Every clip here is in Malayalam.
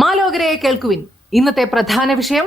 മാലോകരെ കേൾക്കുവിൻ. ഇന്നത്തെ പ്രധാന വിഷയം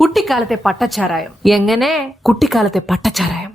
കുട്ടിക്കാലത്തെ പട്ടച്ചാരായം. എങ്ങനെ? കുട്ടിക്കാലത്തെ പട്ടച്ചാരായം.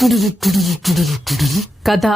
കഥ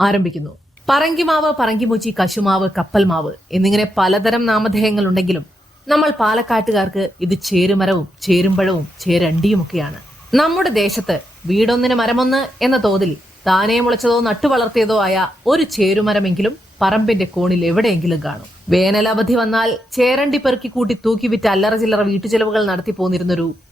ആരംഭിക്കുന്നു. പറങ്കിമാവ് പറങ്കിമൂച്ചി കശുമാവ് കപ്പൽമാവ് എന്നിങ്ങനെ പലതരം നാമധേയങ്ങൾ ഉണ്ടെങ്കിലും നമ്മൾ പാലക്കാട്ടുകാർക്ക് ഇത് ചേരുമരവും ചേരുമ്പഴവും ചേരണ്ടിയുമൊക്കെയാണ്. നമ്മുടെ ദേശത്ത് വീടൊന്നിന് മരമൊന്ന് എന്ന തോതിൽ താനേ മുളച്ചതോ നട്ടുവളർത്തിയതോ ആയ ഒരു ചേരുമരമെങ്കിലും പറമ്പിന്റെ കോണിൽ എവിടെയെങ്കിലും കാണും. വേനലവധി വന്നാൽ ചേരണ്ടി പെറുക്കി കൂട്ടി തൂക്കി വിറ്റ് അല്ലറ ചില്ലറ വീട്ടുചെലവുകൾ നടത്തി പോന്നിരുന്നൊരു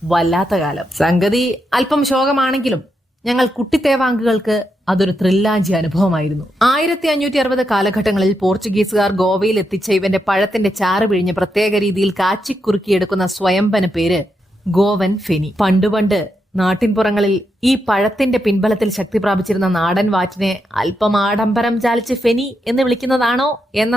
വല്ലാത്ത കാലം. സംഗതി അല്പം ശോകമാണെങ്കിലും ഞങ്ങൾ കുട്ടിത്തേവാങ്കുകൾക്ക് അതൊരു ത്രില്ലാഞ്ചി അനുഭവമായിരുന്നു. ആയിരത്തി അഞ്ഞൂറ്റി അറുപത് കാലഘട്ടങ്ങളിൽ പോർച്ചുഗീസുകാർ ഗോവയിൽ എത്തിച്ച ഇവന്റെ പഴത്തിന്റെ ചാറ് പിഴിഞ്ഞ് പ്രത്യേക രീതിയിൽ കാച്ചിക്കുറുക്കിയെടുക്കുന്ന സ്വയംഭന പേര് ഗോവൻ ഫെനി. പണ്ടുപണ്ട് നാട്ടിൻപുറങ്ങളിൽ ഈ പഴത്തിന്റെ പിൻബലത്തിൽ ശക്തി പ്രാപിച്ചിരുന്ന നാടൻ വാറ്റിനെ അല്പം ആഡംബരം ചാലിച്ച് ഫെനി എന്ന് വിളിക്കുന്നതാണോ എന്ന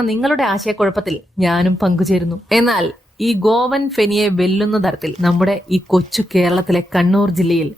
നിങ്ങളുടെ ആശയക്കുഴപ്പത്തിൽ ഞാനും പങ്കുചേരുന്നു. എന്നാൽ ഈ ഗോവൻ ഫെനിയെ വെല്ലുന്ന തരത്തിൽ നമ്മുടെ ഈ കൊച്ചു കേരളത്തിലെ കണ്ണൂർ ജില്ലയിൽ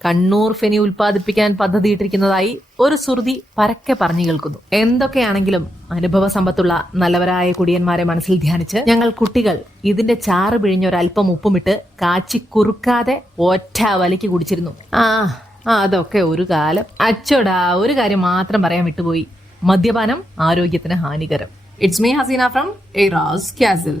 കണ്ണൂർ ഫെനി ഉൽപ്പാദിപ്പിക്കാൻ പദ്ധതിയിട്ടിരിക്കുന്നതായി ഒരു ശ്രുതി പരക്കെ പറഞ്ഞു കേൾക്കുന്നു. എന്തൊക്കെയാണെങ്കിലും അനുഭവ സമ്പത്തുള്ള നല്ലവരായ കുടിയന്മാരെ മനസ്സിൽ ധ്യാനിച്ച് ഞങ്ങൾ കുട്ടികൾ ഇതിന്റെ ചാറ് പിഴിഞ്ഞ ഒരല്പം ഉപ്പുമിട്ട് കാച്ചി കുറുക്കാതെ ഒറ്റ വലിക്ക് കുടിച്ചിരുന്നു. ആ അതൊക്കെ ഒരു കാലം. അച്ചോടാ ഒരു കാര്യം മാത്രം പറയാൻ വിട്ടുപോയി. മദ്യപാനം ആരോഗ്യത്തിന് ഹാനികരം. ഇറ്റ്സ് മീ ഹസീന ഫ്രം എറാസ് കാസിൽ